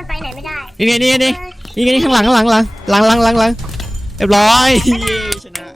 มันไปไหนไม่ได้นี่ไงนี่ไงนี่นี่ไงนี่ข้างหลังข้างหลังหลังหลังหลังหลังหลังเรียบร้อยชนะ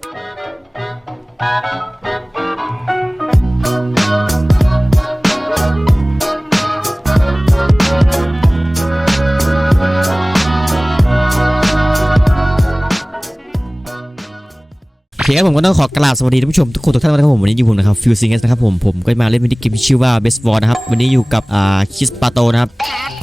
โอเคครับผมก็ต้องขอกราบสวัสดีท่านผู้ชมทุกคนทุกท่านนะครับผมวันนี้อยู่ผมนะครับฟิวซิงเกสนะครับผมผมก็มาเล่นมินิเกมที่ชื่อว่า Best War นะครับวันนี้อยู่กับอ่าคิสปาโตนะครับ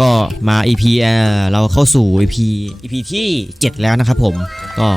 ก็มา EP เอ่อเราเข้าสู่ EP EP ที่ 7 แล้วนะครับผมก็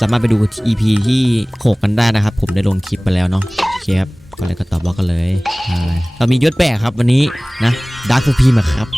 สามารถไปดู EP ที่ 6 กันได้นะครับ ผมได้ลงคลิปไปแล้วเนาะโอเคครับก็เลยก็ตอบบล็อกกันเลยอะไรเรามียศแบกครับวันนี้นะดาร์คพีมาครับ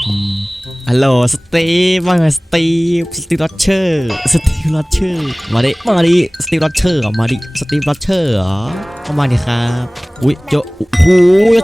ฮัลโหลส ตีฟว่าไงสตีฟสตีฟโรเชอร์สตีฟโรเชอร์มาดิมาดิสตีฟโรเชอร์ออกมาดิสตีฟโรเชอร์เหรอเข้ามาดิครับอุ้ยเจอโอ้โห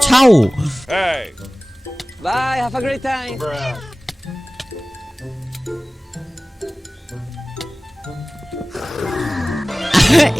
เช่า Hey! Bye, have a great time.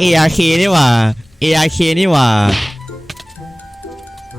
ARK นี่หว่า ARK นี่หว่า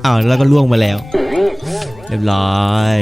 อ้าวแล้วก็ล่วงมาแล้ว เรียบร้อย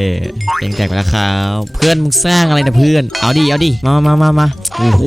เจ๋งแจกไปแล้วครับ เพื่อนมึงสร้างอะไรนะเพื่อน เอาดิ เอาดิ มามามามาโอ้โห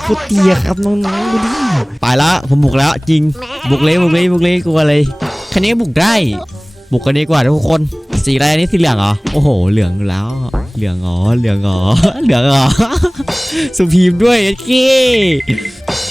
โคตรเตี้ยครับน้องๆดูดิ ไปละผมบุกแล้วจริง บุกเลยบุกเลยบุกเลยกลัวเลยคันนี้บุกได้ บุกกันดีกว่าทุกคน สีอะไรนี่สีเหลืองเหรอ โอ้โห เหลืองแล้ว เหลืองอ๋อ เหลืองอ๋อ เหลืองอ๋อ สุพีมด้วยเก้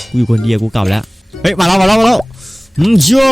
กูอยู่คนเดียวกูกลับแล้ว เฮ้ย มาแล้วมาแล้วมาแล้วอืมเชื่อ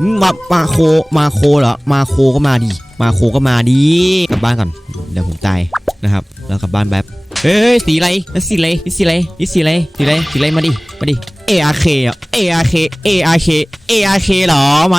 มมามาโค มาโคเหรอ มาโคก็มาดี มาโคก็มาดีกลับบ้านก่อนเดี๋ยวผมตายนะครับแล้วกลับบ้านแป๊บเฮ้ยสีอะไรนี่นสีอะไรนี่สีอะไรนี่สีอะไรสีอะไรสีอะไรมาดิมาดิ ARK อะ ARK ARK ARK หรอมา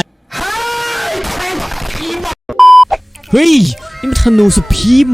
เฮ้ยนี่มันธนูสพิม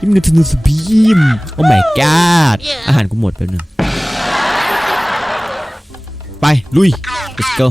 นี่มันธนูสพิมโอ้ my god อาหารกูหมดแป๊บนึงไป ลุย let's go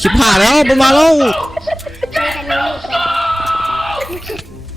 ชิบหายแล้วมันมาแล้ว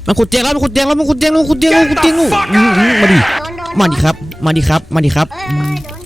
มันขุดเตียงแล้วมันขุดเตียงแล้วมันขุดเตียงแล้วมันขุดเตียงแล้วมันขุดเตียงแล้วอื้อหือมาดิโดนโดนมาดิครับ มาดิครับ มาดิครับเอ้ยเอ้ยโดน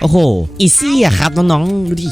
โอ้โห อีซี่อะครับน้องๆ ดูดิ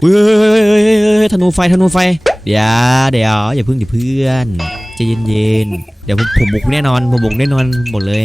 เฮ้ยเฮ้ยเฮ้ยเฮ้ยเฮ้ยธนูไฟธนูไฟ เดี๋ยวเดี๋ยวอย่าพึ่งดิเพื่อนใจเย็นๆ เดี๋ยวผมผมบุกแน่นอน ผมบุกแน่นอนหมดเลย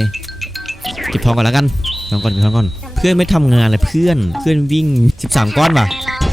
เก็บทองก่อนแล้วกันทองก่อนเก็บทองก่อน เพื่อนไม่ทำงานเลยเพื่อน เพื่อนวิ่ง 13 ก้อนว่ะเราจะชนะ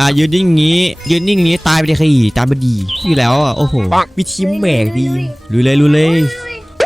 อะยืนนิ่งอย่างงี้ยืนนิ่งอย่างงี้ตายไปเลยค่ะตายไปดีอยู่แล้วอะโอ้โหวิธีแบกดีลุยเลยลุยเลย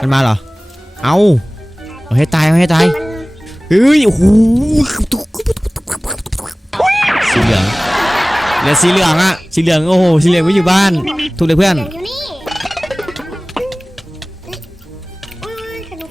มันมาเหรอเอาเอาให้ตายเอาให้ตายเฮ้ยโอ้โหสีเหลืองเหลือสีเหลืองอะสีเหลืองโอ้โหสีเหลืองไม่อยู่บ้านถูกเลยเพื่อน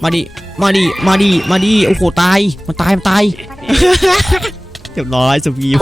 มาดิมาดิมาดิมาดิโอ้โหตายมันตายมันตายเรียบร้อยสวีม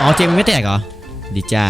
อ๋อเจมส์ไม่แตกเหรอ ดีจ้า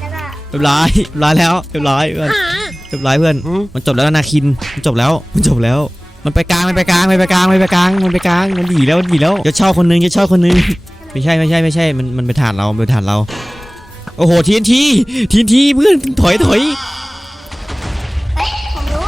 แล้วก็เรียบร้อยเรียบร้อยแล้วเรียบร้อยเพื่อนเรียบร้อยเพื่อน มันจบแล้วนาคิน มันจบแล้ว มันจบแล้ว มันไปกลางมันไปกลางมันไปกลางมันไปกลางมันไปกลางมันดีแล้วมันดีแล้วจะเช่าคนนึงจะเช่าคนนึงไม่ใช่ไม่ใช่ไม่ใช่ มันมันไปฐานเรามันไปฐานเรา โอ้โหทีนทีทีนทีเพื่อนถอยถอยเฮ้ยผมรู้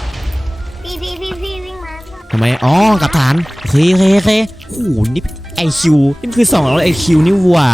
พี่พี่พี่พี่วิ่งมาทำไมอ๋อกับฐานโอเคโอเคโอเคโอ้โหนี่ ไอคิวนี่มันคือสองแล้วไอคิวนี่หว่า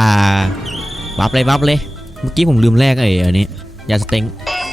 บัฟเลยบัฟเลย เมื่อกี้ผมลืมแรกไอ้อันนี้ยาสเต็ง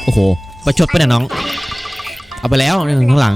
โอ้โห ประชดไปเนี่ยน้อง เอาไปแล้วนี่ข้างหลัง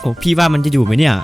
โอ้พี่ว่ามันจะอยู่ไหมเนี่ย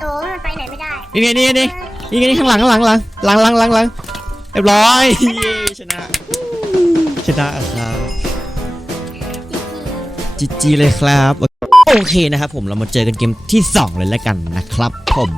โอ้มันไปไหนไม่ได้นี่ไงนี่ไงนี่นี่ไงนี่ข้างหลังข้างหลังหลังหลังหลังหลังหลังเรียบร้อยเย้ชนะชนะครับจีจีเลยครับ โอเคนะครับผมเรามาเจอกันเกมที่ 2 เลยแล้วกันนะครับผม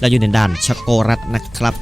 เราอยู่ในด่านช็อกโกแลตนะครับ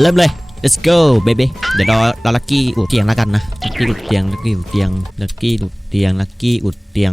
เริ่มเลย let's go baby เดี๋ยวรอรอลักกี้อุดเตียงแล้วกันนะลักกี้อุดเตียงลักกี้อุดเตียงลักกี้อุดเตียงลักกี้อุดเตียง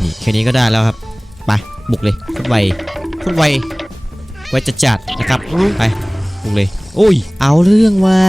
นี่แค่นี้ก็ได้แล้วครับไปบุกเลยโคตรไวโคตรไวไว้จะจัดนะครับไปบุกเลยโอ้ย เอาเรื่องว่า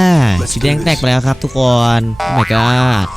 สีแดงแตกไปแล้วครับ ทุกคนโอ้ my god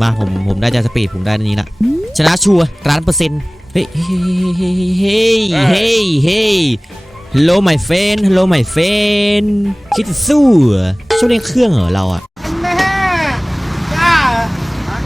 มาผมผมได้จะสปีดผมได้นี้ละชนะชัวร์ร้านเปอร์เซ็นต์เฮ้ยเฮ้ยเฮ้ยเฮ้ยเฮ้ย hello my friend hello my friend คิดจะสู้เหรอชอบเล่นเครื่องเหรอเราอะแม่กล้าเหรอฮะ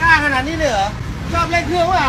กล้าขนาดนี้เลยเหรอชอบเล่นเครื่องวะ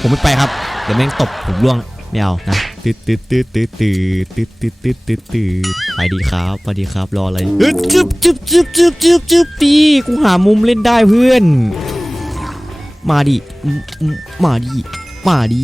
ผมไม่ไปครับ เดี๋ยวแม่งตบผมล่วงไม่เอานะตืดตืดตืดตืดตืดตืดตืดตืดตืดตืดไปดีครับไปดีครับรออะไรเฮ้ยจึ๊บจึ๊บจึ๊บจึ๊บจึ๊บจึ๊บดีกูหามุมเล่นได้เพื่อน มาดิอืมอืมมาดิมาดิ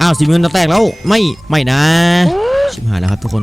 อ้าวสีเงินจะแตกแล้วไม่ไม่นะชิบหายแล้วครับทุกคน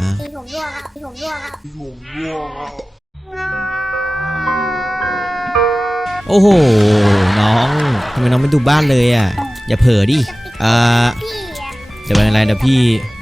อะตีผมร่วงครับตีผมร่วงครับโอ้โหน้องทำไมน้องไม่ดูบ้านเลยอะอย่าเผลอดิอ่าพี่อะเดี๋ยวเป็นอะไรเดี๋ยวพี่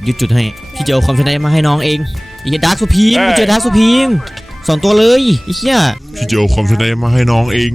ยึดจุดให้พี่จะเอาความชนะมาให้น้องเองไอ้เหี้ยดาร์คสุพีมพี่เจอดาร์คสุพีมสองตัวเลยไอ้เหี้ย พี่จะเอาความชนะมาให้น้องเอง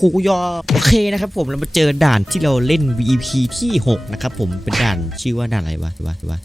อ้โหกูยอโอเคนะครับผมเรามาเจอด่านที่เราเล่น VEP ที่ 6 นะครับผมเป็นด่านชื่อว่าด่านอะไรวะวะวะ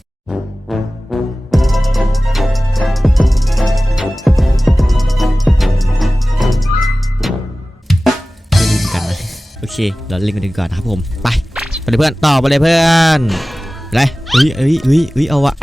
ไม่รู้เหมือนกันนะโอเค เราเล่นกันดีกว่อนนะครับผม ไปไปเลยเพื่อน ต่อไปเลยเพื่อน ไปเลยเอ้ยเอ้ยเอ้ยเอ้ยเอาวะ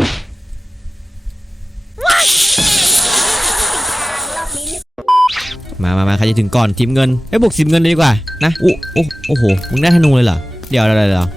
มามามาใครจะถึงก่อนทีมเงินไอ้ยบวกสิบเงินเลยดีกว่านะโอ้โอ้โอ้โหมึงได้ธนูเลยเหรอเดี๋ยวเดี๋ยวเดี๋ยว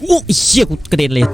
โอ้ไอ้เชี่ยกูกระเด็นเลย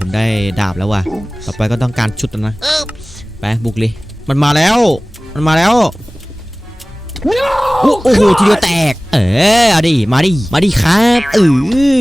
ผมได้ดาบแล้วว่ะต่อไปก็ต้องการชุดแล้วนะไปบุกเลยมันมาแล้ว มันมาแล้วโอ้โหทีเดียวแตก เออเอาดิมาดิมาดิครับเอ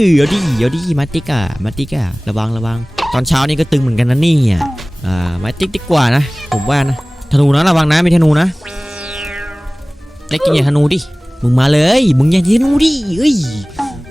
อเอาดิเอาดิมาติกะมาติกะระวังระวัง ตอนเช้านี่ก็ตึงเหมือนกันนะนี่ย อ่าไม้ติ๊กดีกว่านะผมว่านะธนูนะระวังนะมีธนูนะเล็กกินอย่าธนูดิมึงมาเลยมึงอย่าธนูดิเอ้ย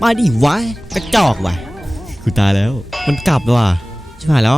มาดิวะกระจอกว่ะกูตายแล้ว มันกลับว่ะใชิบหายแล้ว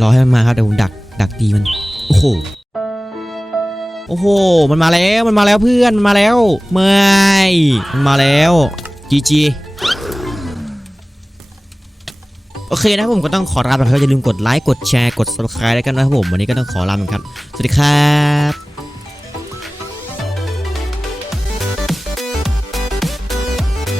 รอให้มันมาครับเดี๋ยวผมดักดักตีมันโอ้โหโอ้โห มันมาแล้ว มันมาแล้วเพื่อน มันมาแล้ว ไม่ มันมาแล้วจีจี โอเคนะครับผมก็ต้องขอลาไปครับอย่าลืมกดไลค์กดแชร์กด subscribe แล้วกันนะครับผมวันนี้ก็ต้องขอลาไปครับสวัสดีครับ